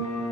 Bye.